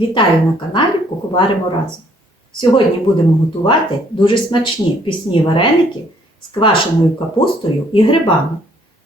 Вітаю на каналі Куховаримо разом. Сьогодні будемо готувати дуже смачні пісні вареники з квашеною капустою і грибами.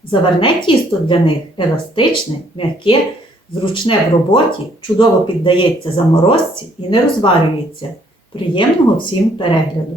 Заварне тісто для них еластичне, м'яке, зручне в роботі, чудово піддається заморозці і не розварюється. Приємного всім перегляду!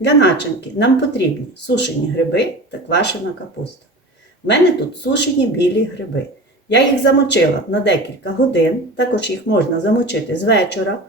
Для начинки нам потрібні сушені гриби та квашена капуста. У мене тут сушені білі гриби. Я їх замочила на декілька годин, також їх можна замочити з вечора.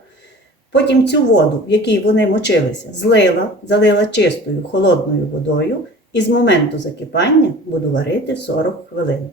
Потім цю воду, в якій вони мочилися, злила, залила чистою холодною водою і з моменту закипання буду варити 40 хвилин.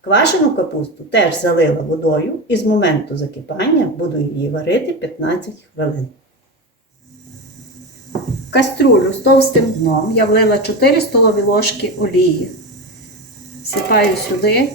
Квашену капусту теж залила водою і з моменту закипання буду її варити 15 хвилин. В каструлю з товстим дном я влила 4 столові ложки олії. Сипаю сюди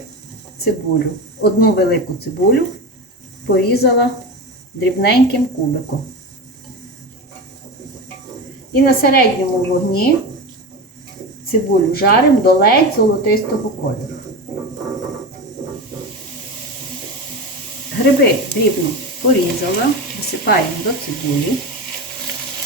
цибулю. Одну велику цибулю порізала дрібненьким кубиком. І на середньому вогні цибулю жаримо до ледь золотистого кольору. Гриби дрібно порізала, висипаємо до цибулі,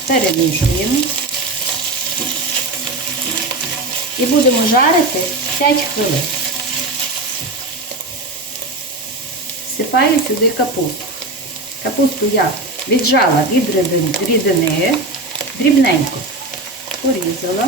перемішуємо і будемо жарити 5 хвилин. Всипаю сюди капусту. Капусту я віджала від рідини, дрібненько порізала.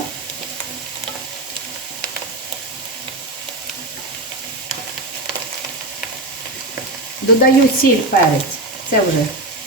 Додаю сіль перець, це вже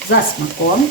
за смаком.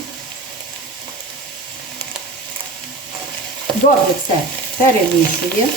Добре все перемішує.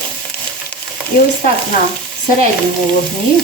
І ось так на середньому вогні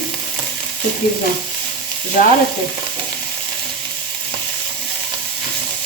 потрібно жарити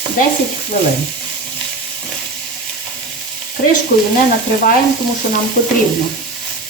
10 хвилин. Кришкою не накриваємо, тому що нам потрібно,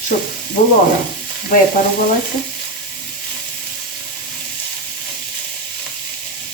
щоб волога випарувалася.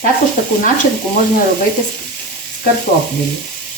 Також таку начинку можна робити з картоплею.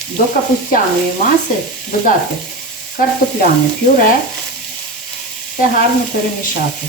До капустяної маси додати картопляне пюре, це гарно перемішати.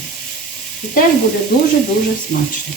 І теж буде дуже-дуже смачно.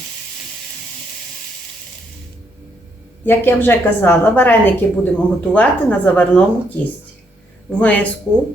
Як я вже казала, вареники будемо готувати на заварному тісті. В миску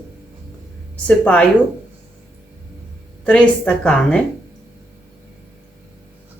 всипаю 3 стакани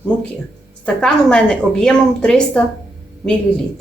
муки. Стакан у мене об'ємом 300 мл.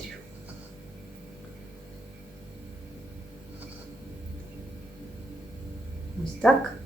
Ось так.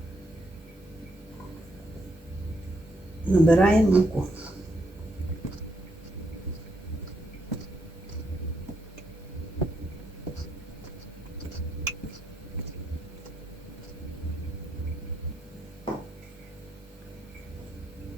Набираємо муку.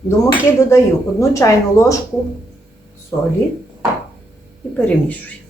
До муки додаю одну чайну ложку солі і перемішую.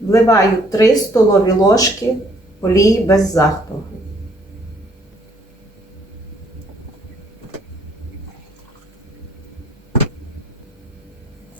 Вливаю 3 столові ложки олії без захпалу.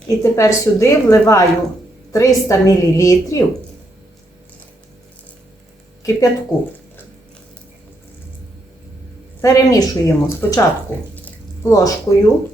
І тепер сюди вливаю 300 мл кип'ятку. Перемішуємо спочатку ложкою,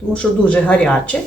тому що дуже гаряче.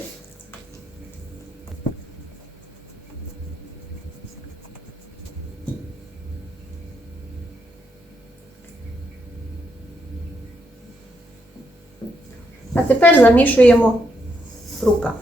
А тепер замішуємо руками.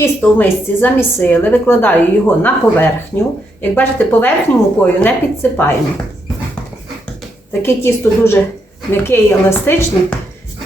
Тісто в мисці замісили, викладаю його на поверхню. Як бачите, поверхню мукою не підсипаємо. Таке тісто дуже м'яке і еластичне,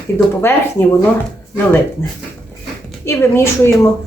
і до поверхні воно не липне. І вимішуємо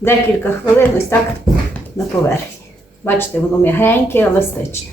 декілька хвилин ось так на поверхні. Бачите, воно м'ягеньке, еластичне.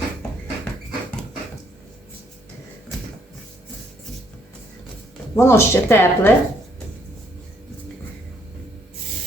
Воно ще тепле.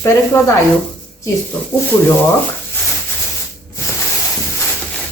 Перекладаю тісто у кульок.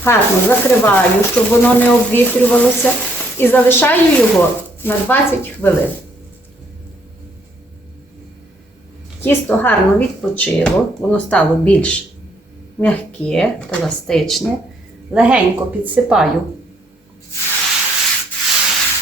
Гарно закриваю, щоб воно не обвітрювалося. І залишаю його на 20 хвилин. Тісто гарно відпочило, воно стало більш м'яке, еластичне. Легенько підсипаю.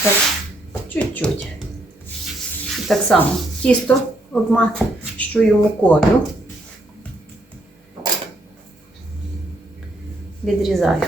Так, чуть-чуть. І так само тісто обмащую мукою. Відрізаю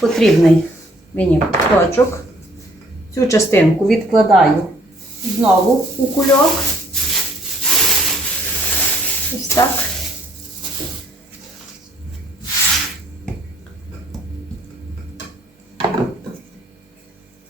потрібний мені кусочок. Цю частинку відкладаю знову у кульок. Ось так.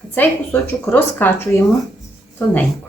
А цей кусочок розкачуємо тоненько.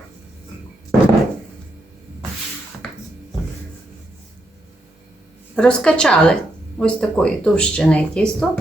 Розкачали ось такої товщини тісто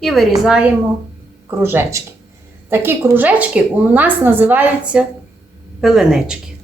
і вирізаємо кружечки. Такі кружечки у нас називаються пеленички.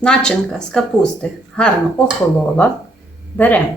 Начинка з капусти гарно охолола. Беремо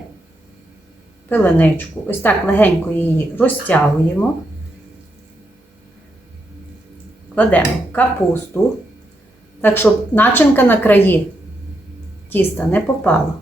пеленичку, ось так легенько її розтягуємо. Кладемо капусту, так, щоб начинка на краї тіста не попала.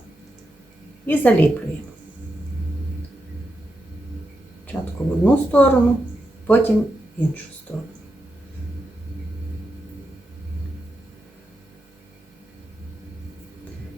І заліплюємо. Спочатку в одну сторону, потім в іншу сторону.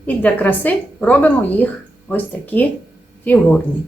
І для краси робимо їх ось такі фігурні.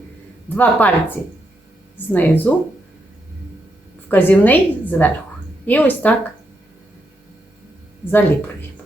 Два пальці знизу, вказівний зверху. І ось так заліплюємо.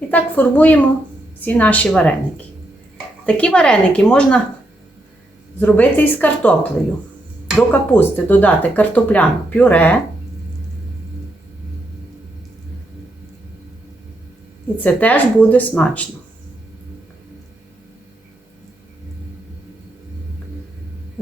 І так формуємо всі наші вареники. Такі вареники можна зробити із картоплею. До капусти додати картопляне пюре. І це теж буде смачно.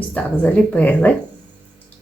Ось так заліпили.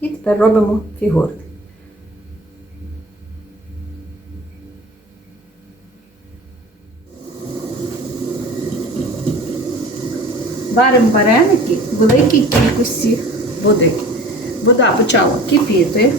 І тепер робимо фігурки. Варимо вареники в великій кількості води. Вода почала кипіти.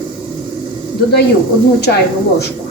Додаю одну чайну ложку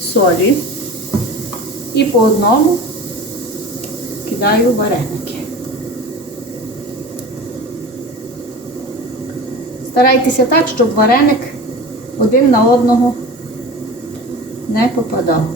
солі і по одному кидаю вареники. Старайтеся так, щоб вареник один на одного не попадав.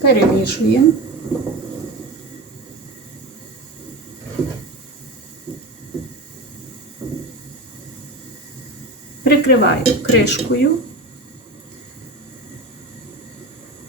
Перемішуємо. Прикриваю кришкою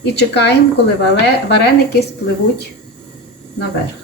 і чекаємо, коли вареники спливуть наверх.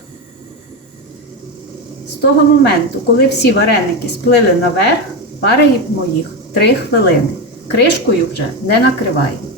Того моменту, коли всі вареники сплили наверх, варимо їх 3 хвилини. Кришкою вже не накриваємо.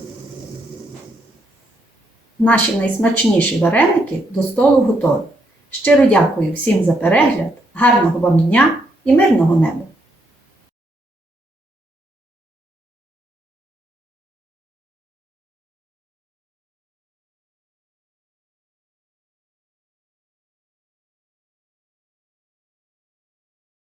Наші найсмачніші вареники до столу готові. Щиро дякую всім за перегляд, гарного вам дня і мирного неба!